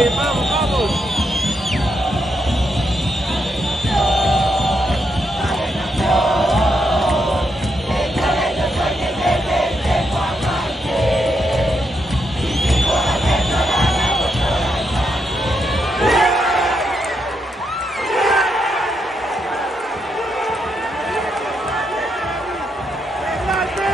Hey,